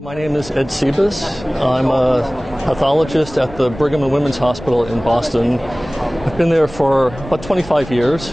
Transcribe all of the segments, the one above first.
My name is Ed Cibas. I'm a pathologist at the Brigham and Women's Hospital in Boston. I've been there for about 25 years,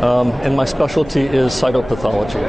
um, and my specialty is cytopathology.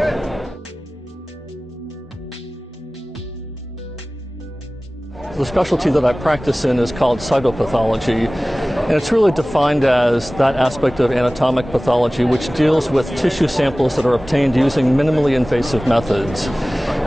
The specialty that I practice in is called cytopathology, and it's really defined as that aspect of anatomic pathology which deals with tissue samples that are obtained using minimally invasive methods.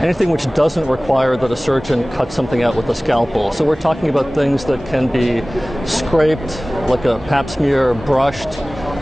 Anything which doesn't require that a surgeon cut something out with a scalpel. So we're talking about things that can be scraped, like a pap smear, brushed,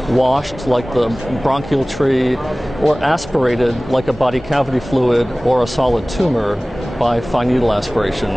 washed, like the bronchial tree, or aspirated, like a body cavity fluid or a solid tumor by fine needle aspiration.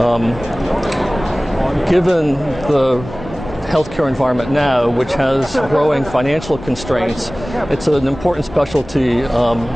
Um, given the healthcare environment now, which has growing financial constraints, it's an important specialty um,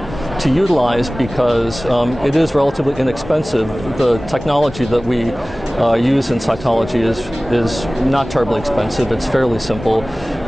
to utilize because um, it is relatively inexpensive. The technology that we uh, use in cytology is, is not terribly expensive, it's fairly simple.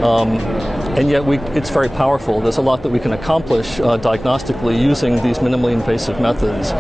Um, and yet we, it's very powerful. There's a lot that we can accomplish uh, diagnostically using these minimally invasive methods.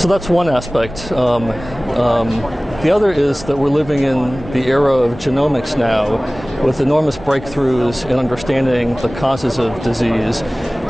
So that's one aspect. Um, um, the other is that we're living in the era of genomics now with enormous breakthroughs in understanding the causes of disease.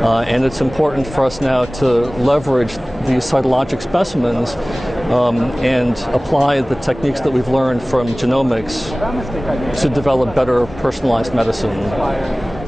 Uh, and it's important for us now to leverage these cytologic specimens um, and apply the techniques that we've learned from genomics to develop better personalized medicine.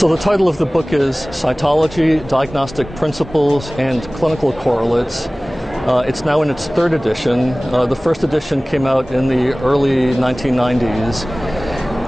So the title of the book is Cytology, Diagnostic Principles and Clinical Correlates. Uh, it's now in its third edition. Uh, the first edition came out in the early 1990s.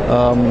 Um,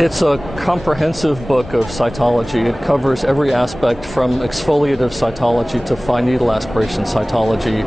it's a comprehensive book of cytology. It covers every aspect from exfoliative cytology to fine needle aspiration cytology.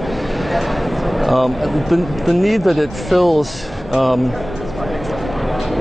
Um, the, the need that it fills um,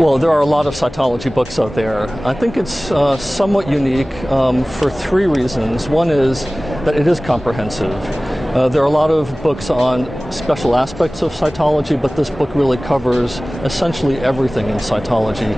well, there are a lot of cytology books out there. I think it's uh, somewhat unique um, for three reasons. One is that it is comprehensive. Uh, there are a lot of books on special aspects of cytology, but this book really covers essentially everything in cytology.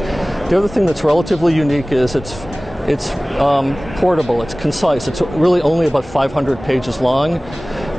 The other thing that's relatively unique is it's it's um, portable, it's concise, it's really only about 500 pages long.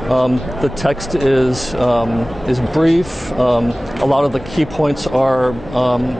Um, the text is, um, is brief. Um, a lot of the key points are um,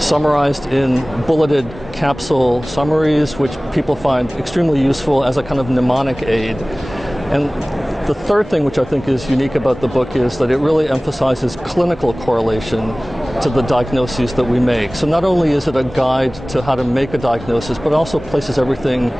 summarized in bulleted capsule summaries, which people find extremely useful as a kind of mnemonic aid. And the third thing, which I think is unique about the book, is that it really emphasizes clinical correlation to the diagnoses that we make. So not only is it a guide to how to make a diagnosis, but also places everything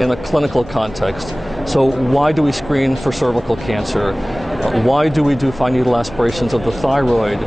in a clinical context. So why do we screen for cervical cancer? Why do we do fine needle aspirations of the thyroid?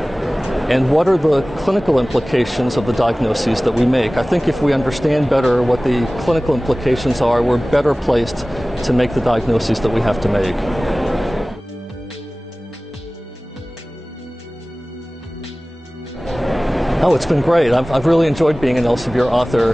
And what are the clinical implications of the diagnoses that we make? I think if we understand better what the clinical implications are, we're better placed to make the diagnoses that we have to make. Oh, it's been great. I've, I've really enjoyed being an Elsevier author.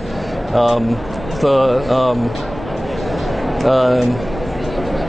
Um, the um, um,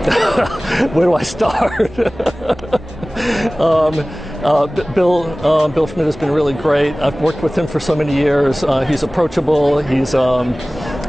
where do I start? um, uh, Bill uh, Bill Schmidt has been really great. I've worked with him for so many years. Uh, he's approachable. He's um,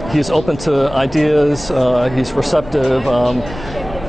he's open to ideas. Uh, he's receptive. Um,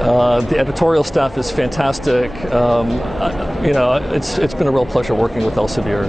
uh, the editorial staff is fantastic. Um, I, you know, it's it's been a real pleasure working with Elsevier.